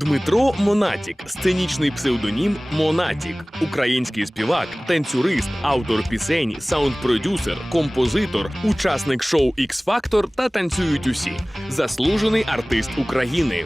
Дмитро Монатік, сценічний псевдонім Монатік, український співак, танцюрист, автор пісень, саунд-продюсер, композитор, учасник шоу x Factor та танцюють усі, заслужений артист України.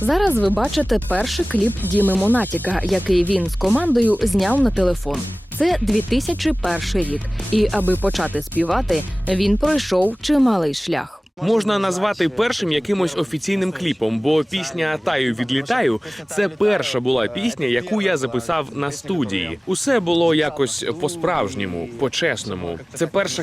Зараз ви бачите перший кліп Діми Монатіка, який він з командою зняв на телефон. Це 2001 рік. І аби почати співати, він пройшов чималий шлях. Можна назвати першим якимось офіційним кліпом, бо пісня Таю відлітаю це перша була пісня, яку я записав на студії. Усе було якось по-справжньому, по-чесному. Це перше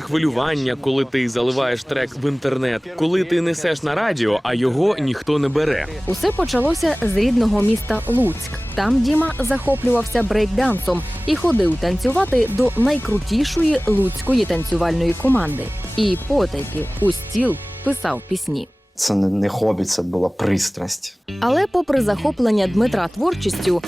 хвилювання, коли ти заливаєш трек в інтернет, коли ти несеш на радіо, а його ніхто не бере. Усе почалося з рідного міста Луцьк. Там Діма захоплювався брейкдансом і ходив танцювати до найкрутішої луцької танцювальної команди. І потайки у стіл писав пісні. Це не, хобі, це була пристрасть. Але, попри захоплення Дмитра творчістю,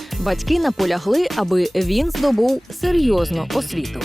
батьки наполягли, аби він здобув серйозну освіту.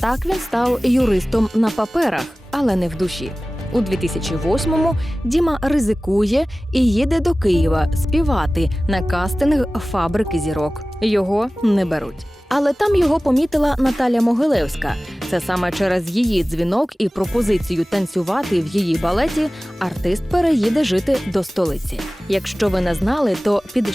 Так він став юристом на паперах, але не в душі. У 2008-му Діма ризикує і їде до Києва співати на кастинг фабрики зірок. Його не беруть. Але там його помітила Наталя Могилевська. Це саме через її дзвінок і пропозицію танцювати в її балеті артист переїде жити до столиці. Якщо ви не знали, то під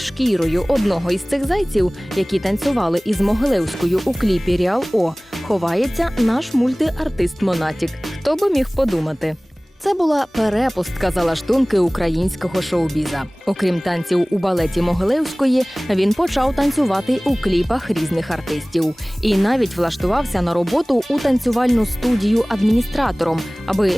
шкірою одного із цих зайців, які танцювали із Могилевською у кліпі Ріал О, ховається наш мультиартист Монатік. Хто би міг подумати? Це була перепустка залаштунки українського шоу-біза. Окрім танців у балеті Могилевської, він почав танцювати у кліпах різних артистів і навіть влаштувався на роботу у танцювальну студію адміністратором, аби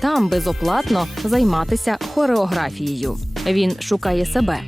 там безоплатно займатися хореографією. Він шукає себе.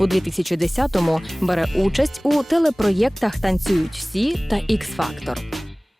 У 2010-му бере участь у телепроєктах Танцюють всі та x фактор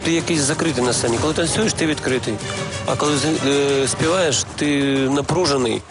Ти якийсь закритий на сцені. Коли танцюєш, ти відкритий. А коли е, співаєш, ти напружений,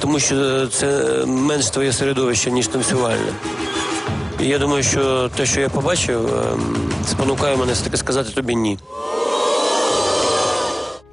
тому що це менш твоє середовище, ніж танцювальне. І я думаю, що те, що я побачив, е, спонукає мене все-таки сказати тобі ні.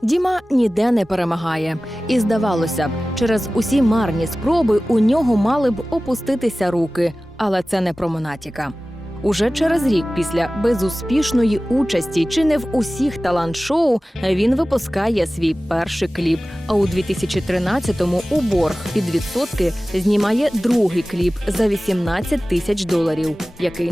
Діма ніде не перемагає, і здавалося б, через усі марні спроби у нього мали б опуститися руки, але це не про Монатіка. Уже через рік після безуспішної участі чи не в усіх талант-шоу він випускає свій перший кліп. А у 2013-му у борг під відсотки знімає другий кліп за 18 тисяч доларів, який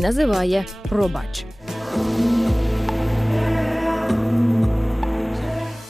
називає Пробач.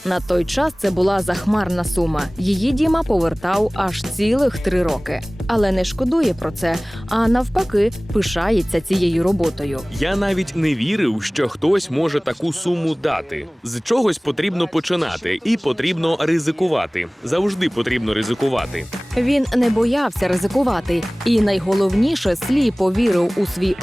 На той час це була захмарна сума. Її Діма повертав аж цілих три роки. Але не шкодує про це, а навпаки, пишається цією роботою. Я навіть не вірив, що хтось може таку суму дати. З чогось потрібно починати, і потрібно ризикувати. Завжди потрібно ризикувати. Він не боявся ризикувати, і найголовніше сліпо вірив у свій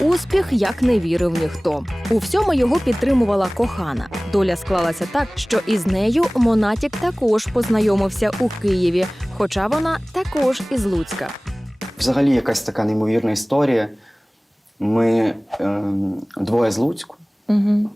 успіх, як не вірив ніхто. У всьому його підтримувала кохана. Доля склалася так, що із нею Монатік також познайомився у Києві, хоча вона також із Луцька. Взагалі, якась така неймовірна історія. Ми ем, двоє з Луцьку, Угу.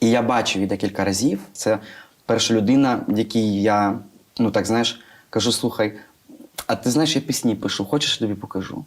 і я бачив її декілька разів. Це перша людина, якій я, ну так знаєш, кажу: слухай, а ти знаєш, я пісні пишу, хочеш, я тобі покажу?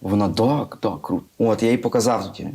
Вона так, так, круто. От я їй показав тоді.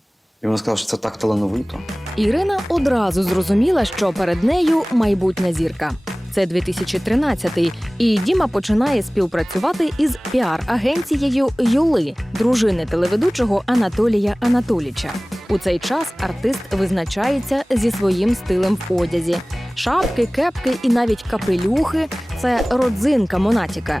І вона сказала, що це так талановито. Ірина одразу зрозуміла, що перед нею майбутня зірка. Це 2013-й, і Діма починає співпрацювати із піар-агенцією Юли, дружини телеведучого Анатолія Анатоліча. У цей час артист визначається зі своїм стилем в одязі. Шапки, кепки і навіть капелюхи це родзинка Монатіка.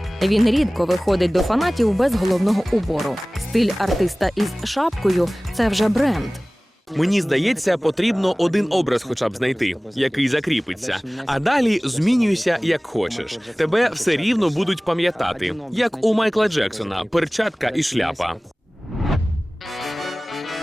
Він рідко виходить до фанатів без головного убору. Стиль артиста із шапкою це вже бренд. Мені здається, потрібно один образ, хоча б знайти, який закріпиться. А далі змінюйся як хочеш. Тебе все рівно будуть пам'ятати, як у Майкла Джексона, перчатка і шляпа.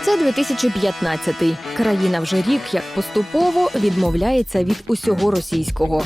Це 2015-й. Країна вже рік як поступово відмовляється від усього російського.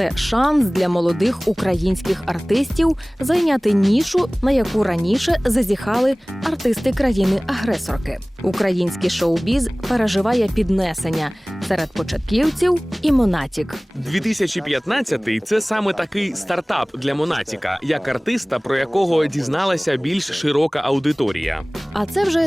Це шанс для молодих українських артистів зайняти нішу, на яку раніше зазіхали артисти країни-агресорки. Український шоу-біз переживає піднесення серед початківців і монатік. 2015 – це саме такий стартап для Монатіка, як артиста, про якого дізналася більш широка аудиторія. А це вже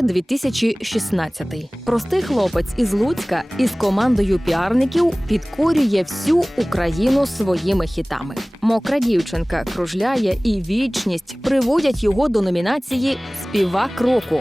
2016-й. Простий хлопець із Луцька із командою піарників підкорює всю Україну своїми хітами. Мокра дівчинка кружляє і вічність приводять його до номінації Співак року.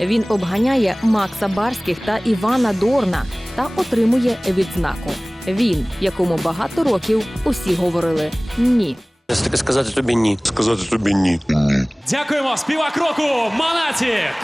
Він обганяє Макса Барських та Івана Дорна та отримує відзнаку. Він, якому багато років усі говорили ні. Таки сказати тобі ні. Сказати тобі ні. Дякуємо, співак року Монатік!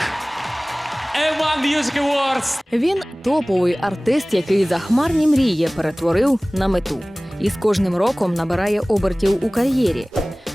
M1 Music Awards Він топовий артист, який захмарні мрії перетворив на мету. І з кожним роком набирає обертів у кар'єрі.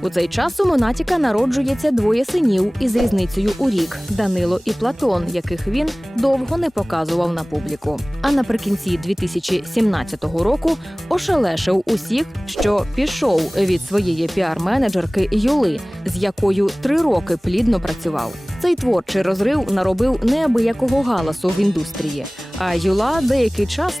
У цей час у Монатіка народжується двоє синів із різницею у рік Данило і Платон, яких він довго не показував на публіку. А наприкінці 2017 року ошелешив усіх, що пішов від своєї піар-менеджерки Юли, з якою три роки плідно працював. Цей творчий розрив наробив неабиякого галасу в індустрії. А Юла деякий час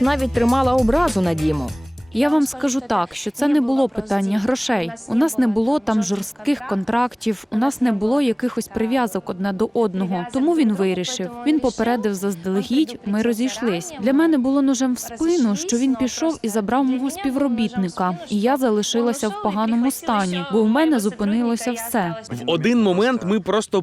навіть тримала образу на Діму. Я вам скажу так, що це не було питання грошей. У нас не було там жорстких контрактів, у нас не було якихось прив'язок одне до одного. Тому він вирішив. Він попередив заздалегідь. Ми розійшлись. Для мене було ножем в спину, що він пішов і забрав мого співробітника, і я залишилася в поганому стані, бо в мене зупинилося все. В один момент ми просто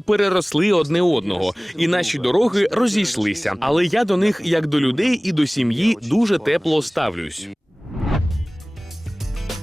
переросли одне одного, і наші дороги розійшлися. Але я до них, як до людей і до сім'ї, дуже тепло ставлюсь.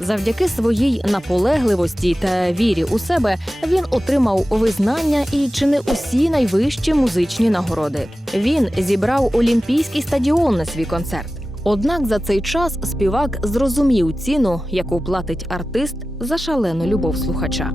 Завдяки своїй наполегливості та вірі у себе він отримав визнання і чи не усі найвищі музичні нагороди. Він зібрав Олімпійський стадіон на свій концерт. Однак за цей час співак зрозумів ціну, яку платить артист за шалену любов слухача.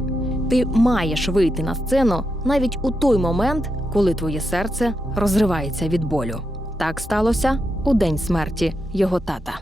Ти маєш вийти на сцену навіть у той момент, коли твоє серце розривається від болю. Так сталося у день смерті його тата.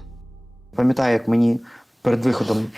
Пам'ятаю, як мені перед виходом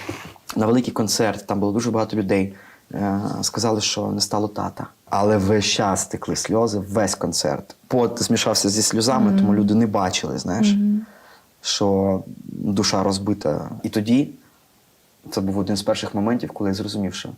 на великий концерт, там було дуже багато людей, е, сказали, що не стало тата. Але весь час текли сльози, весь концерт. Пот змішався зі сльозами, тому люди не бачили, знаєш, що душа розбита. І тоді це був один з перших моментів, коли я зрозумів, що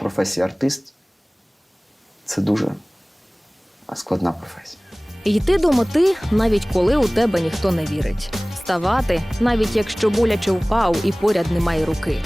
професія артист це дуже складна професія. Йти до мети, навіть коли у тебе ніхто не вірить. Ставати, навіть якщо боляче впав і поряд немає руки.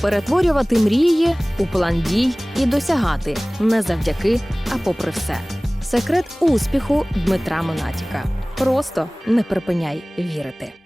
Перетворювати мрії у план дій і досягати не завдяки, а попри все. Секрет успіху Дмитра Монатіка. Просто не припиняй вірити.